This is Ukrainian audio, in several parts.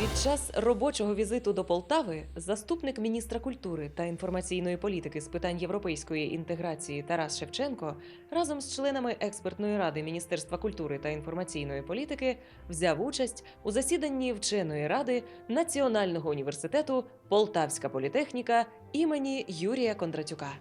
Під час робочого візиту до Полтави заступник міністра культури та інформаційної політики з питань європейської інтеграції Тарас Шевченко разом з членами експертної ради Міністерства культури та інформаційної політики взяв участь у засіданні вченої ради Національного університету Полтавська політехніка імені Юрія Кондратюка.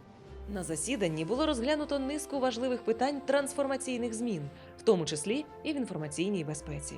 На засіданні було розглянуто низку важливих питань трансформаційних змін, в тому числі і в інформаційній безпеці.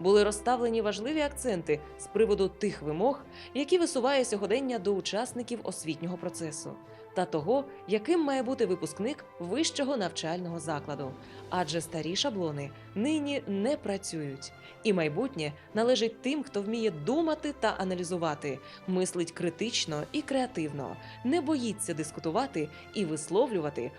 Були розставлені важливі акценти з приводу тих вимог, які висуває сьогодення до учасників освітнього процесу, та того, яким має бути випускник вищого навчального закладу. Адже старі шаблони нині не працюють, і майбутнє належить тим, хто вміє думати та аналізувати, мислить критично і креативно, не боїться дискутувати і висловлювати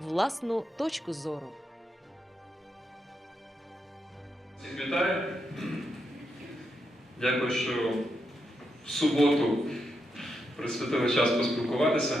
власну точку зору. Всіх вітаю. Дякую, що в суботу присвятили час поспілкуватися.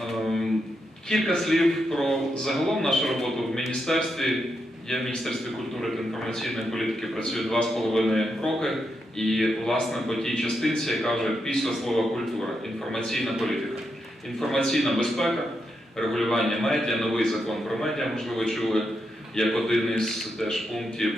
Ем, Кілька слів про загалом нашу роботу в міністерстві. Я в Міністерстві культури та інформаційної політики працюю два з половиною роки. І, власне, по тій частинці, яка вже після слова культура, інформаційна політика, інформаційна безпека, регулювання медіа, новий закон про медіа, можливо, чули як один із теж пунктів,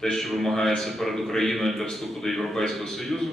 те, що вимагається перед Україною для вступу до Європейського Союзу,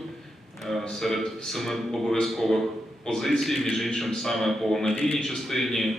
Е, серед семи обов'язкових позицій, між іншим, саме по медійній частині.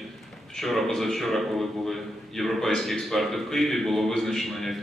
Вчора, позавчора, коли були європейські експерти в Києві, було визначено як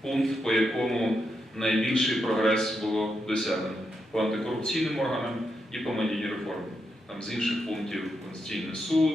пункт, по якому найбільший прогрес було досягнено по антикорупційним органам і по медійній реформі. Там з інших пунктів Конституційний суд,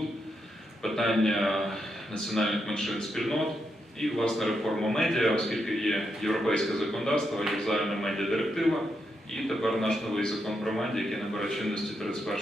питання національних меншин спільнот і власне реформа медіа, оскільки є європейське законодавство, є загальна медіа директива, і тепер наш новий закон про медіа, який набере чинності 31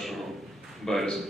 березня.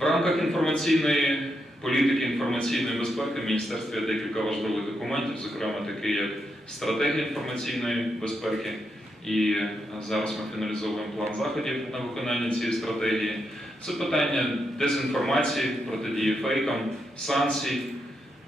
В рамках інформаційної політики інформаційної безпеки в міністерстві є декілька важливих документів, зокрема такий як стратегія інформаційної безпеки. І зараз ми фіналізовуємо план заходів на виконання цієї стратегії. Це питання дезінформації, протидії фейкам, санкцій.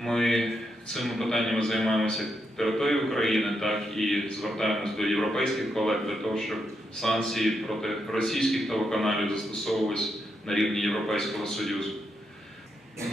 Ми цими питаннями займаємося території України, так і звертаємось до європейських колег для того, щоб санкції проти російських телеканалів застосовувались на рівні Європейського Союзу.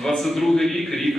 22 рік рік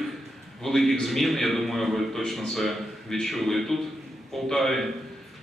великих змін. Я думаю, ви точно це відчули тут, в Полтаві,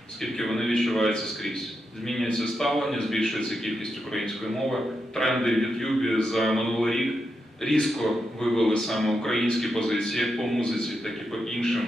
оскільки вони відчуваються скрізь. Змінюється ставлення, збільшується кількість української мови. Тренди в Ютубі за минулий рік різко вивели саме українські позиції як по музиці, так і по іншим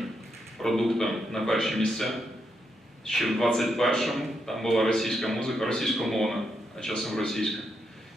продуктам на перші місця. Ще в 21-му там була російська музика, російськомовна, а часом російська.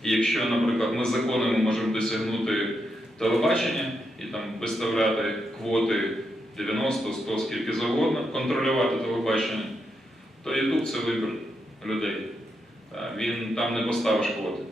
І якщо, наприклад, ми законами можемо досягнути телебачення і там виставляти квоти 90, 100, скільки завгодно, контролювати телебачення, то YouTube це вибір людей. Він там не поставиш квоти.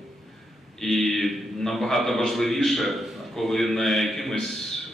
І набагато важливіше, коли не якимись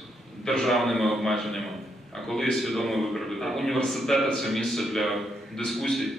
державними обмеженнями, а коли є свідомий вибір людей. Університети це місце для дискусій,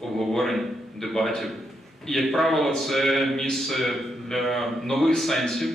обговорень, дебатів. І, як правило, це місце для нових сенсів,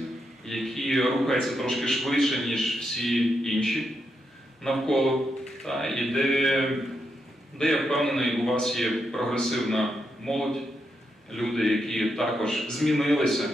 які рухаються трошки швидше, ніж всі інші навколо. Та, і де, де я впевнений, у вас є прогресивна молодь, люди, які також змінилися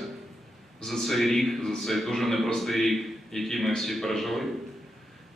за цей рік, за цей дуже непростий рік, який ми всі пережили.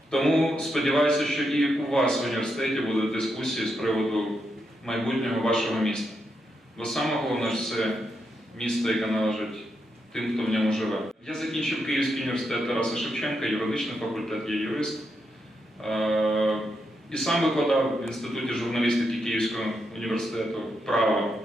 Тому сподіваюся, що і у вас в університеті будуть дискусії з приводу майбутнього вашого міста. Бо саме головне ж це місто, яке належить тим, хто в ньому живе. Я закінчив Київський університет Тараса Шевченка, юридичний факультет, я юрист. І сам викладав в Інституті журналістики Київського університету право.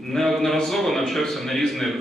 Неодноразово навчався на різних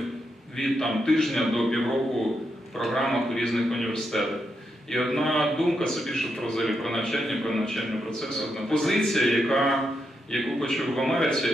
від там, тижня до півроку програмах у різних університетах. І одна думка це більше про взагалі про навчання, про навчальний процес. Одна позиція, яка, яку почув в Америці,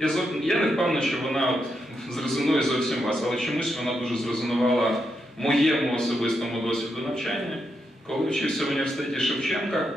я, я не впевнений, що вона от зрезонує зовсім вас, але чомусь вона дуже зрезонувала моєму особистому досвіду навчання. Коли вчився в університеті Шевченка,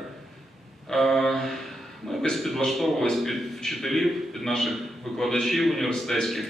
ми якось підлаштовувалися під вчителів, під наших викладачів університетських,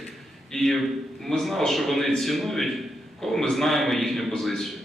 і ми знали, що вони цінують, коли ми знаємо їхню позицію.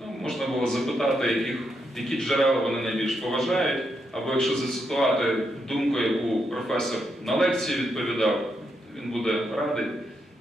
Ну, можна було запитати, яких які джерела вони найбільш поважають, або якщо зацитувати думку, яку професор на лекції відповідав, він буде радий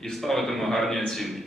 і ставитиме гарні оцінки.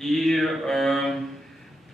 І е,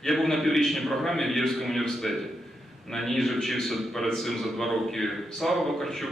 я був на піврічній програмі в Євському університеті. На ній же вчився перед цим за два роки Слава Вакарчук,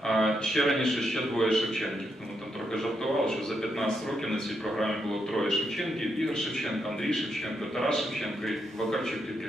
а ще раніше ще двоє Шевченків. Тому там трохи жартували, що за 15 років на цій програмі було троє Шевченків, Ігор Шевченко, Андрій Шевченко, Тарас Шевченко і Вакарчук тільки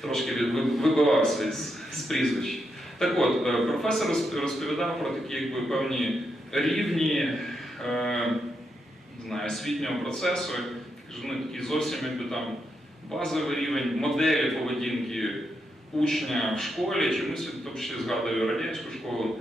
трошки вибивався із, з прізвищ. Так от, е, професор розповідав про такі якби, певні рівні е, знаю, освітнього процесу, ну, такий зовсім якби там базовий рівень моделі поведінки учня в школі, чомусь тобто ще згадую радянську школу.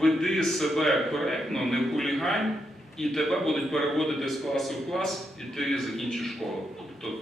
Веди себе коректно, не хулігань, і тебе будуть переводити з класу в клас, і ти закінчиш школу. Тобто,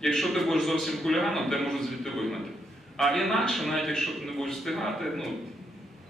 якщо ти будеш зовсім хуліганом, тебе можуть звідти вигнати. А інакше, навіть якщо ти не будеш встигати, ну,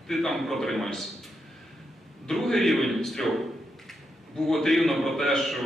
ти там протримаєшся. Другий рівень з трьох був от рівно про те, що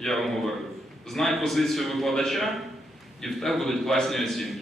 я вам говорив. Знай позицію викладача, і в тебе будуть класні оцінки.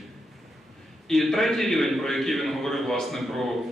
І третій рівень, про який він говорив, власне, про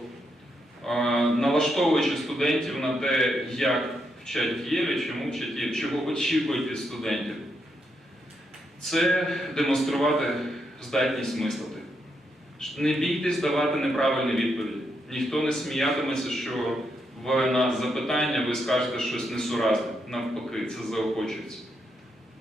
е, налаштовуючи студентів на те, як вчать в чому вчать в чого очікують від студентів, це демонструвати здатність мислити. Не бійтесь давати неправильні відповіді. Ніхто не сміятиметься, що ви на запитання ви скажете щось несуразне. Навпаки, це заохочується.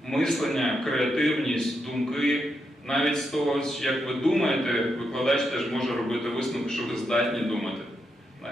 Мислення, креативність, думки, навіть з того, як ви думаєте, викладач теж може робити висновок, що ви здатні думати.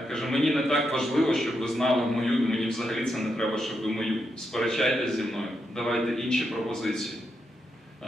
Каже, мені не так важливо, щоб ви знали мою, мені взагалі це не треба, щоб ви мою. Сперечайтесь зі мною, давайте інші пропозиції.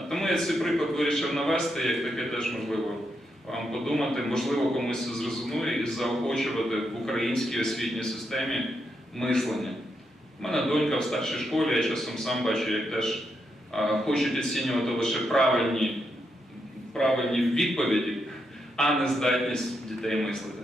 Тому я цей приклад вирішив навести, як таке теж можливо вам подумати, можливо, комусь це зрезонує і заохочувати в українській освітній системі мислення. У мене донька в старшій школі, я часом сам бачу, як теж хочуть оцінювати лише правильні, правильні відповіді, а не здатність дітей мислити.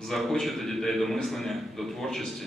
Захочете дітей до мислення, до творчості,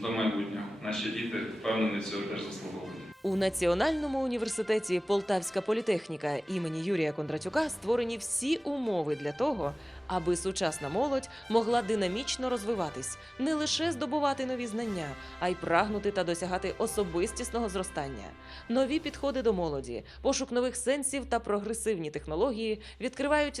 до майбутнього. Наші діти, впевнені цього теж заслуговують. У Національному університеті Полтавська політехніка імені Юрія Кондратюка створені всі умови для того, аби сучасна молодь могла динамічно розвиватись, не лише здобувати нові знання, а й прагнути та досягати особистісного зростання. Нові підходи до молоді, пошук нових сенсів та прогресивні технології відкривають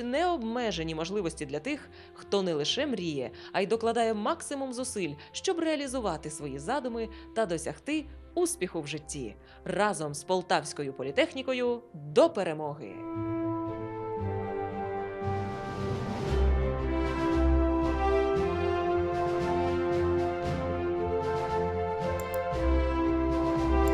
необмежені можливості для тих, хто не лише мріє, а й докладає максимум зусиль, щоб реалізувати свої задуми та досягти успіху в житті разом з полтавською політехнікою до перемоги.